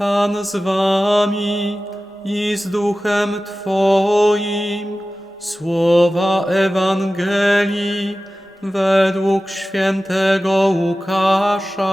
Pan z wami i z duchem Twoim. Słowa Ewangelii według świętego Łukasza.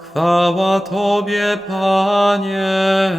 Chwała Tobie, Panie.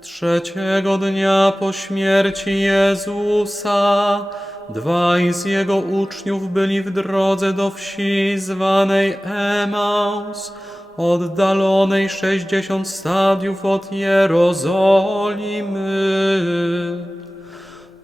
Trzeciego dnia po śmierci Jezusa dwaj z jego uczniów byli w drodze do wsi zwanej Emaus, oddalonej sześćdziesiąt stadiów od Jerozolimy.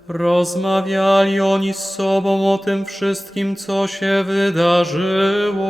Rozmawiali oni z sobą o tym wszystkim, co się wydarzyło.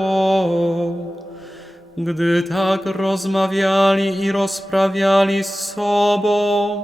Gdy tak rozmawiali i rozprawiali z sobą,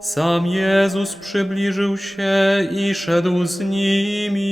sam Jezus przybliżył się i szedł z nimi.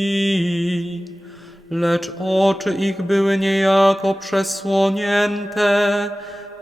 Lecz oczy ich były niejako przesłonięte,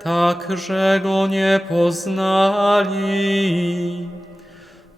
tak że go nie poznali.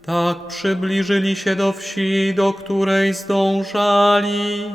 Tak przybliżyli się do wsi, do której zdążali,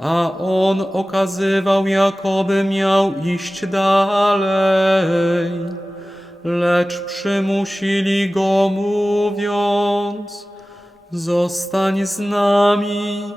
a on okazywał, jakoby miał iść dalej. Lecz przymusili go, mówiąc: Zostań z nami,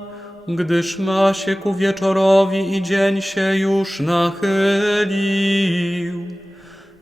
gdyż ma się ku wieczorowi i dzień się już nachylił.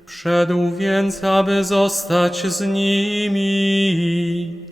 Wszedł więc, aby zostać z nimi.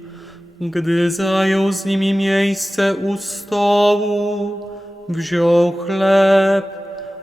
Gdy zajął z nimi miejsce u stołu, wziął chleb,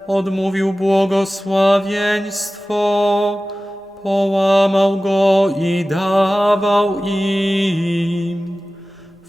odmówił błogosławieństwo, połamał go i dawał im.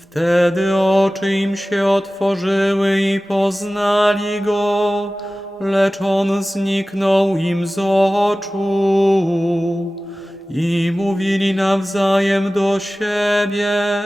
Wtedy oczy im się otworzyły i poznali go, lecz on zniknął im z oczu. I mówili nawzajem do siebie,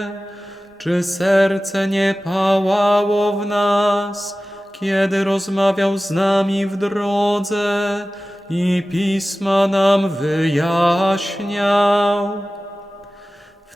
czy serce nie pałało w nas, kiedy rozmawiał z nami w drodze i pisma nam wyjaśniał.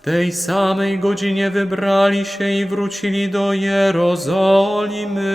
Tej samej godzinie wybrali się i wrócili do Jerozolimy.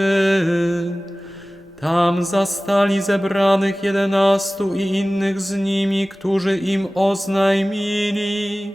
Tam zastali zebranych jedenastu i innych z nimi, którzy im oznajmili.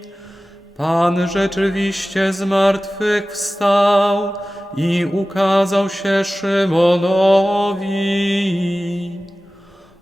Pan rzeczywiście z martwych wstał i ukazał się Szymonowi.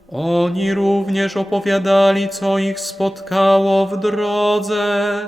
Oni również opowiadali, co ich spotkało w drodze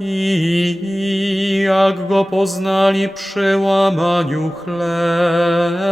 i jak go poznali przy łamaniu chleba.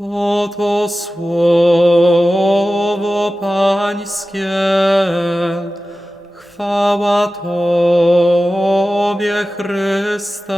Oto słowo Pańskie. Chwała Tobie, Chryste.